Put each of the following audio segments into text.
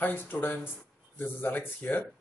Hi students, this is Alex here.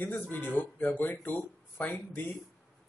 In this video, we are going to find the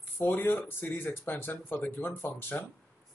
Fourier series expansion for the given function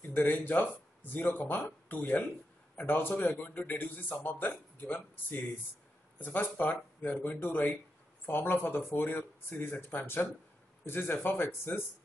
in the range of 0, comma 2L and also we are going to deduce the sum of the given series. As the first part, we are going to write formula for the Fourier series expansion which is f of x is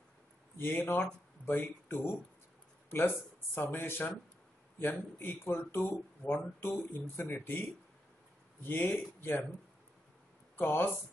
a naught by 2 plus summation n equal to 1 to infinity a n cos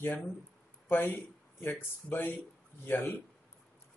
n pi x by L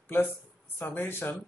plus summation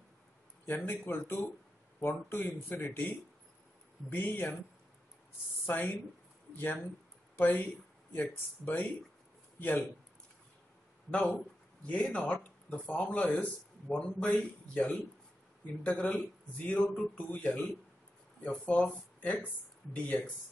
n equal to 1 to infinity bn sin n pi x by L. Now a naught the formula is 1 by L integral 0 to 2L f of x dx.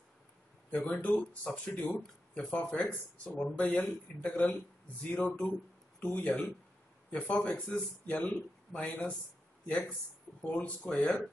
We are going to substitute f of x. So 1 by L integral 0 to 2L. f of x is L minus x whole square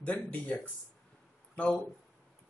then dx. Now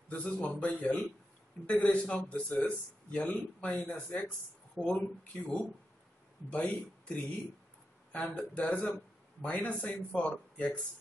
this is 1 by L. Integration of this is L minus x whole cube by 3 and there is a minus sign for x.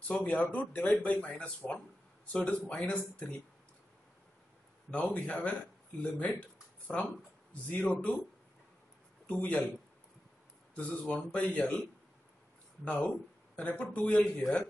So we have to divide by minus 1. So it is minus 3. Now we have a limit from 0 to 2L. This is 1 by L. Now when I put 2L here,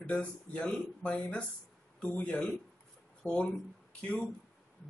it is L minus 2L whole cube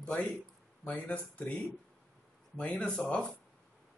by minus 3 minus of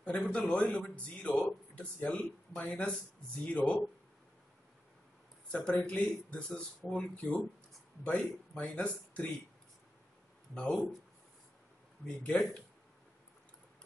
when I put the lower limit 0, it is L minus 0. Separately, this is whole cube by minus 3. Now, we get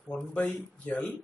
1 by L.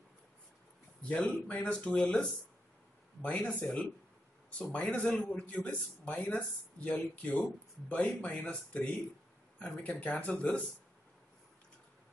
L minus 2L is minus L. So, minus L whole cube is minus L cube by minus 3 and we can cancel this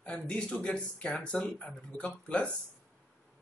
and these two gets cancelled and it will become plus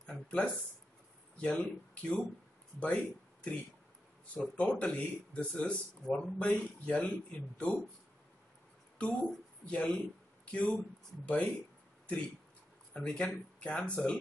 and plus L cube by 3. So totally this is 1 by L into 2 L cube by 3 and we can cancel.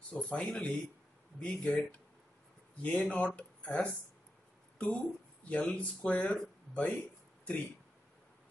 So finally we get A naught as 2 L square by 3.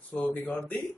So we got the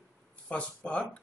first part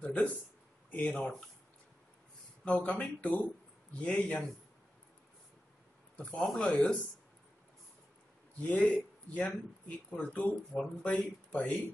that is A naught. Now coming to an. The formula is an equal to 1 by pi,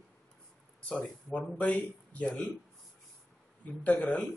sorry, 1 by L integral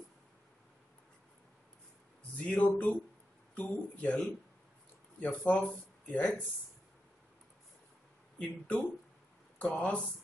0 to 2L f of x into cos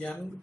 n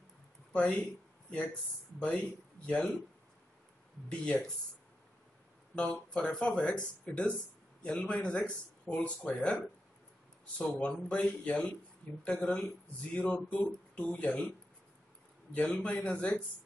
pi x by L dx. Now for f of x it is L minus x whole square. So 1 by L integral 0 to 2L L minus x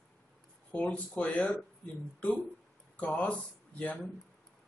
whole square into cos n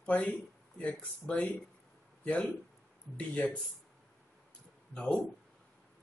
pi x by L dx. Now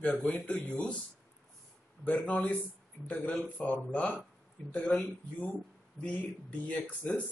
we are going to use Bernoulli's integral formula integral u v dx is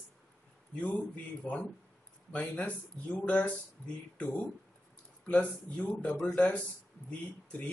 u v1 minus u dash v2 plus u double dash v3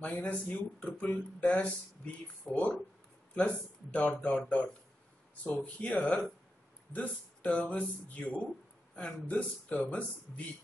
minus u triple dash v4 plus dot dot dot. So here this term is u and this term is v.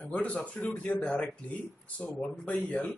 I'm going to substitute here directly. So 1 by L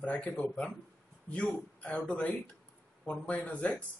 bracket open u I have to write 1 minus x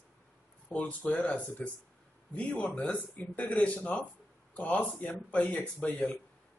whole square as it is. V1 is integration of cos n pi x by L.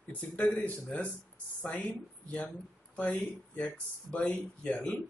Its integration is sin n pi x by L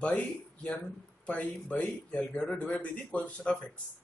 by n pi by L. We have to divide by the coefficient of x.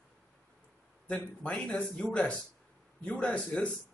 Then minus u dash. u dash is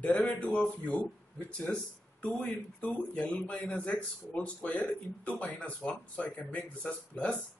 derivative of u which is 2 into L minus x whole square into minus 1. So I can make this as plus.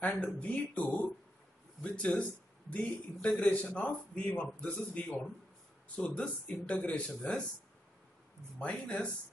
And V2 which is the integration of V1. This is V1. So this integration is minus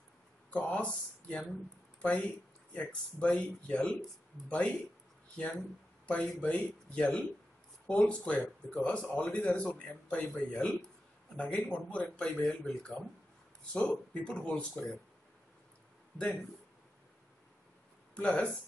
cos n pi x by L by n pi by L whole square because already there is one n pi by L and again one more n pi by L will come. So we put whole square. Then plus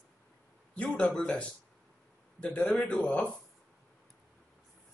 u double dash the derivative of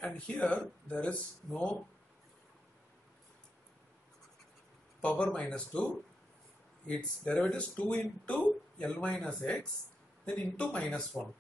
and here there is no power minus 2 its derivative is 2 into L minus x then into minus 1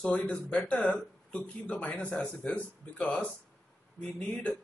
so it is better to keep the minus as it is because we need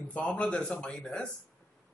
in formula there is a minus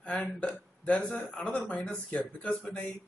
and there is a, another minus here because when I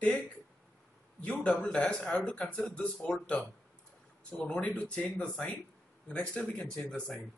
take u double dash I have to consider this whole term. So no need to change the sign. The next time we can change the sign.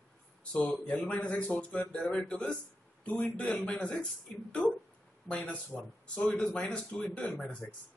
So L minus x whole square derivative is 2 into L minus x into minus 1 so it is minus 2 into L minus x.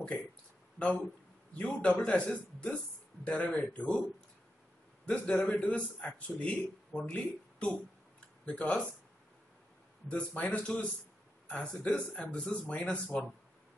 Okay. Now u double dash is this derivative. This derivative is actually only 2 because this minus 2 is as it is and this is minus 1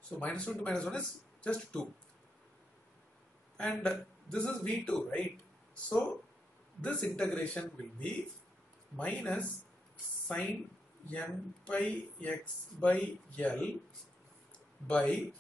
so minus 2 into minus 1 is just 2 and this is v2 right? So this integration will be minus sine n pi x by L by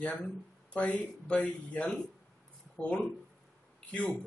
n pi by L whole cube.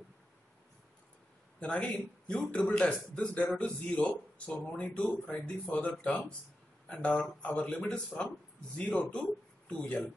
Then again u triple dash this derivative is 0 so no need to write the further terms and our, our limit is from 0 to 2L.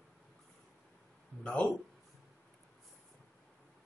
Now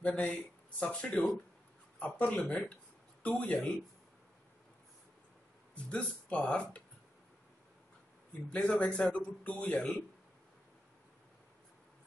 when I substitute upper limit 2L this part in place of x I have to put 2L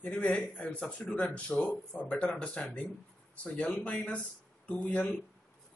anyway I will substitute and show for better understanding. So L minus 2L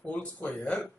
whole square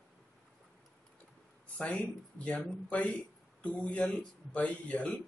sine n pi 2L by L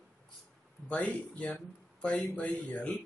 by n pi by L.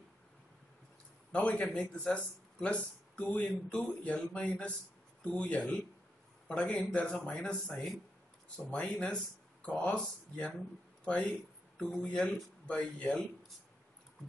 Now I can make this as plus 2 into L minus 2L but again there is a minus sign so minus cos n pi 2L by L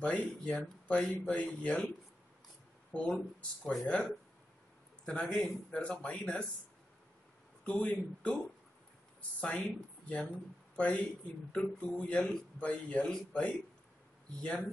by n pi by L whole square then again there is a minus 2 into sine n pi into 2L by L by n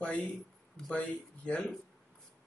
pi by L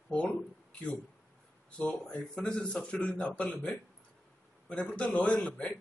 whole cube. So I finish substituting the upper limit. When I put the lower limit,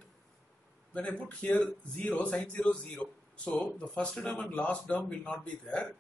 when I put here 0, sine 0 0. So the first term and last term will not be there.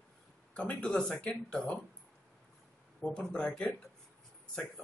Coming to the second term, open bracket,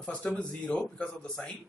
first term is 0 because of the sign.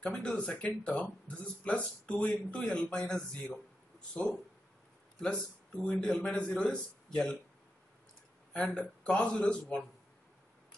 Coming to the second term, this is plus 2 into L minus 0. So plus 2 into L minus 0 is L and cos 0 is 1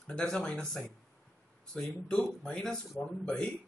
and there is a minus sine. So into minus 1 by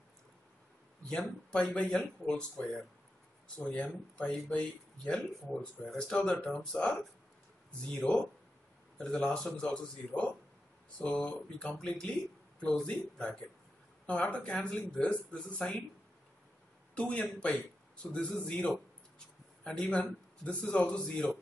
n pi by L whole square. So n pi by L whole square. Rest of the terms are 0. That is the last term is also 0. So we completely close the bracket. Now after cancelling this, this is sine 2n pi. So this is 0 and even this is also 0.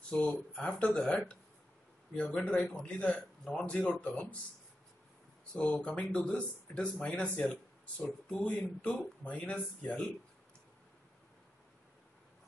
So after that we are going to write only the non-zero terms. So coming to this it is minus L. So 2 into minus L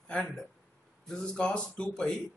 and this is cos 2 pi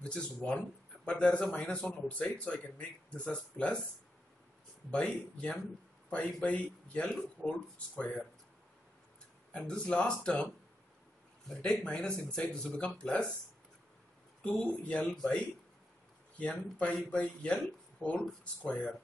which is 1 but there is a minus 1 outside so I can make this as plus by n pi by L whole square. And this last term I take minus inside this will become plus 2L by n pi by L whole square.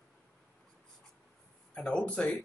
And outside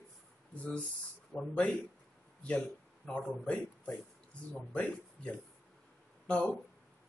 this is 1 by L not 1 by pi. This is 1 by L. Now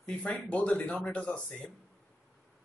we find both the denominators are same.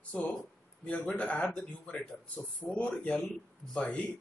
So we are going to add the numerator. So 4L by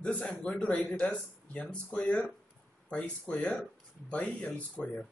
this I am going to write it as n square pi square by L square.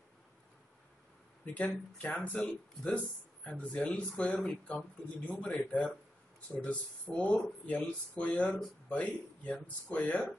We can cancel this and this L square will come to the numerator. So it is 4L square by n square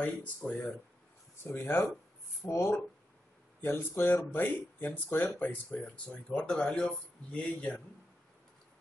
pi square. So we have 4 L square by n square pi square. So I got the value of an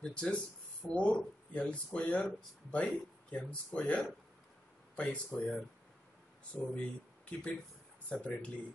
which is 4 L square by n square pi square. So we keep it separately.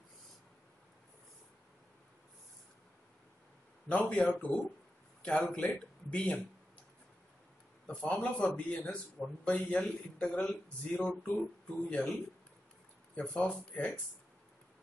Now we have to calculate Bn. The formula for Bn is 1 by L integral 0 to 2L f of x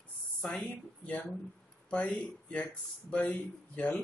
sin n pi x by L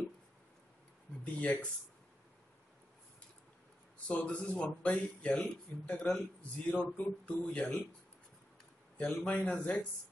dx. So this is 1 by L integral 0 to 2L L minus x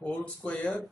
whole square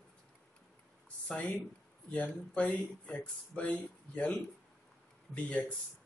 sin n pi x by L dx.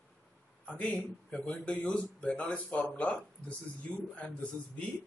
Again, we are going to use Bernoulli's formula. This is u and this is v.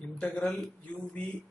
Integral uv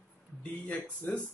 dx is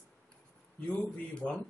uv1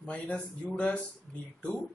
minus u dash v2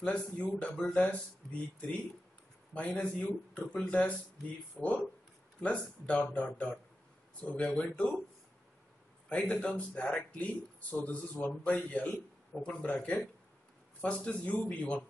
plus u double dash v3 minus u triple dash v4 plus dot dot dot. So we are going to write the terms directly. So this is 1 by L open bracket. First is u v1.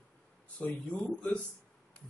So u is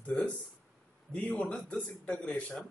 this, v1 is this integration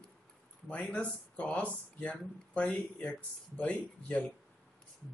minus cos n pi x by L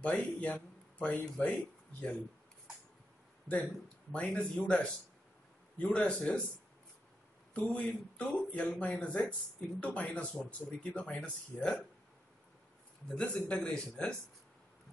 by n pi by L. Then minus u dash. u dash is 2 into L minus x into minus 1. So we keep the minus here. Then this integration is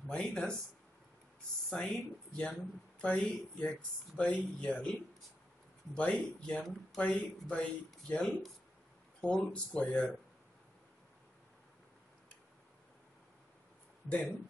minus sin n pi x by L by n pi by L whole square. Then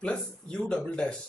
plus u double dash.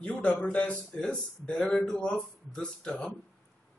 u double dash is derivative of this term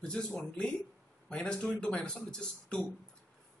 which is only minus 2 into minus 1 which is 2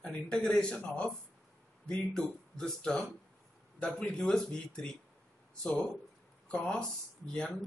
and integration of v2 this term that will give us v3 so cos n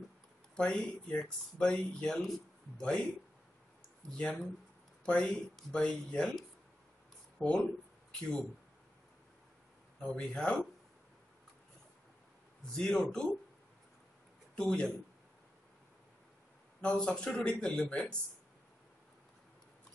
pi x by l by n pi by l whole cube now we have 0 to 2l now substituting the limits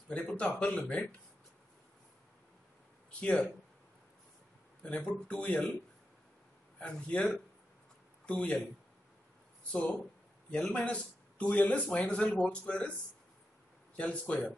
when I put the upper limit here, when I put 2L and here 2L. So L minus 2L is minus L whole square is L square.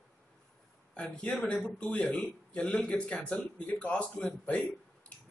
And here when I put 2L, LL gets cancelled, we get cos 2n pi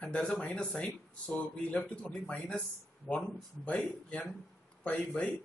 and there is a minus sign. So we left with only minus 1 by n pi by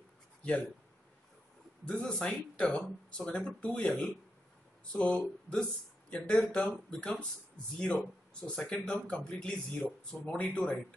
L. This is a sine term. So when I put 2L, so this entire term becomes 0. So second term completely 0. So no need to write.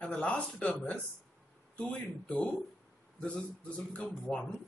And the last term is 2 into this is this will become 1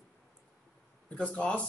because cos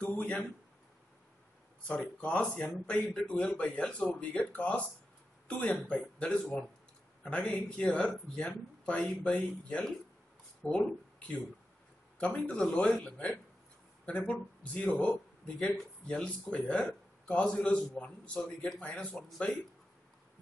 2n sorry cos n pi into 2l by l so we get cos 2n pi that is 1 and again here n pi by l whole cube coming to the lower limit when I put 0 we get L square, cos 0 is 1, so we get minus 1 by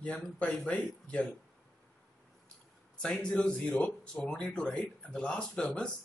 n pi by L. Sin 0 is 0, so no need to write, and the last term is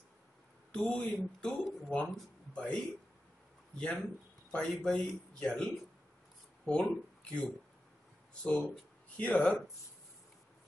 2 into 1 by n pi by L whole cube. So here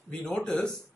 we notice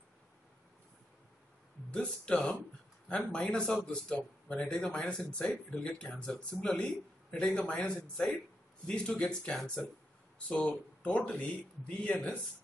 this term and minus of this term. When I take the minus inside, it will get cancelled. Similarly, when I take the minus inside, these two gets cancelled. So totally Bn is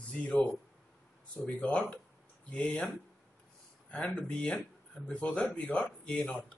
0. So we got An and Bn and before that we got A naught.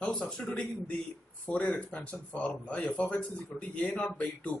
Now substituting in the Fourier expansion formula, f of x is equal to A naught by 2.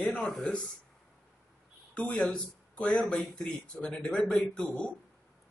A naught is 2L square by 3. So when I divide by 2,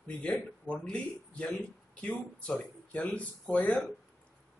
we get only L cube, sorry, L square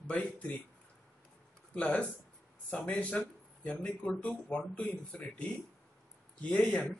by 3 plus summation n equal to 1 to infinity an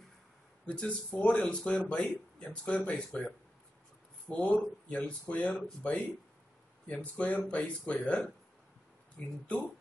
which is 4l square by n square pi square 4l square by n square pi square into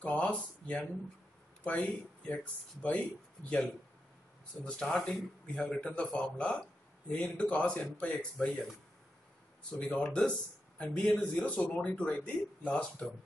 cos n pi x by l So in the starting, we have written the formula a into cos n pi x by l. So we got this and bn is 0, so no need to write the last term.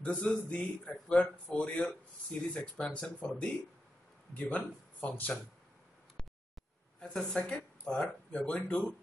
This is the required Fourier series expansion for the given function. As a second part, we are going to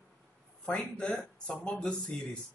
find the sum of this series.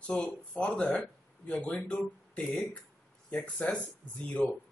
So for that, we are going to take x as 0.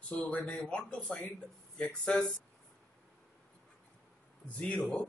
So when I want to find x as 0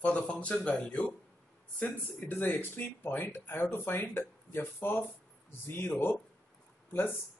for the function value, since it is a extreme point, I have to find f of 0 plus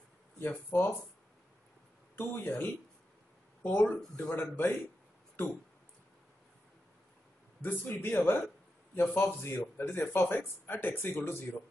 f of 2l whole divided by 2. This will be our f of 0 that is f of x at x equal to 0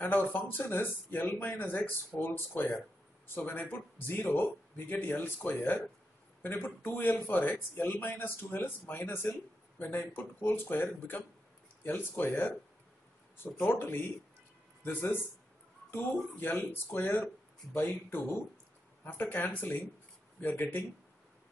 and our function is l minus x whole square. So when I put 0 we get l square. When I put 2l for x l minus 2l is minus l. When I put whole square it become l square. So totally this is 2l square by 2 after cancelling we are getting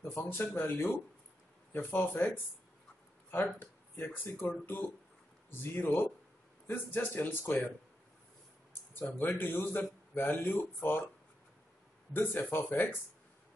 the function value f of x at x equal to 0 is just L square. So I'm going to use that value for this f of x.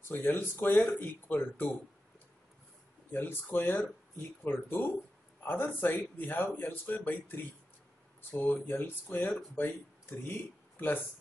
So L square equal to L square equal to other side we have L square by 3. So L square by 3 plus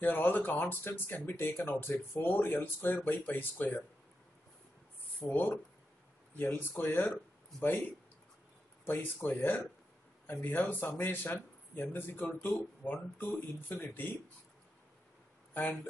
here all the constants can be taken outside 4 L square by pi square 4 L square by pi square. And we have summation n is equal to 1 to infinity. And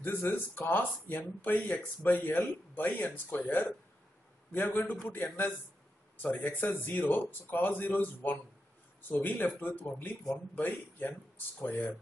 this is cos n pi x by l by n square. We are going to put n as sorry x as 0 so cos 0 is 1 so we left with only 1 by n square.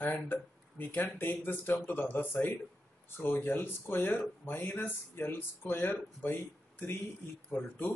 And we can take this term to the other side so l square minus l square by 3 equal to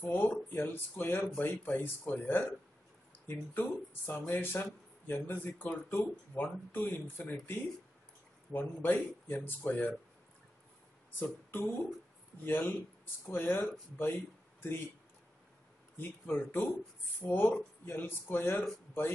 4 L square by pi square into summation n is equal to 1 to infinity 1 by n square. So 2 L square by 3 equal to 4 L square by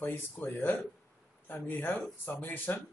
pi square and we have summation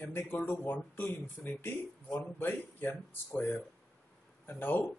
n equal to 1 to infinity 1 by n square. And now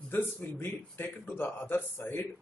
this will be taken to the other side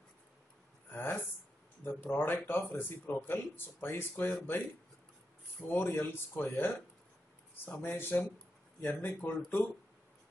as the product of reciprocal. So pi square by 4l square summation n equal to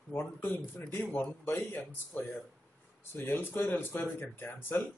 1 to infinity 1 by n square. So l square l square we can cancel.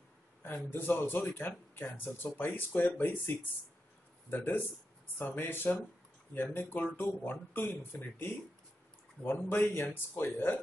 And this also we can cancel. So pi square by 6 that is summation n equal to 1 to infinity 1 by n square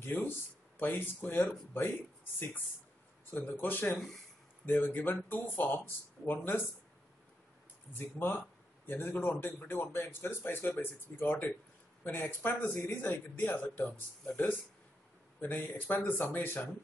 gives pi square by 6. So in the question they were given two forms. One is sigma n is equal to 1 to infinity 1 by n square is pi square by 6. We got it. When I expand the series I get the other terms. That is when I expand the summation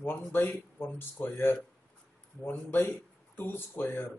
1 by 1 square 1 by 2 square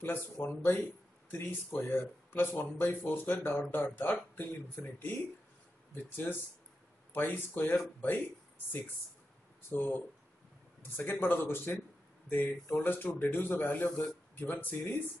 plus 1 by 3 square plus 1 by 4 square dot dot dot till infinity which is pi square by 6. So the second part of the question they told us to deduce the value of the given series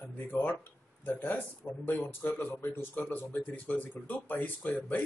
and we got that as 1 by 1 square plus 1 by 2 square plus 1 by 3 square is equal to pi square by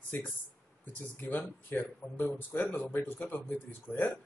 6 which is given here 1 by 1 square plus 1 by 2 square plus 1 by 3 square.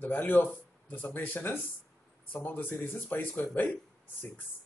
The value of the summation is sum of the series is pi square by 6.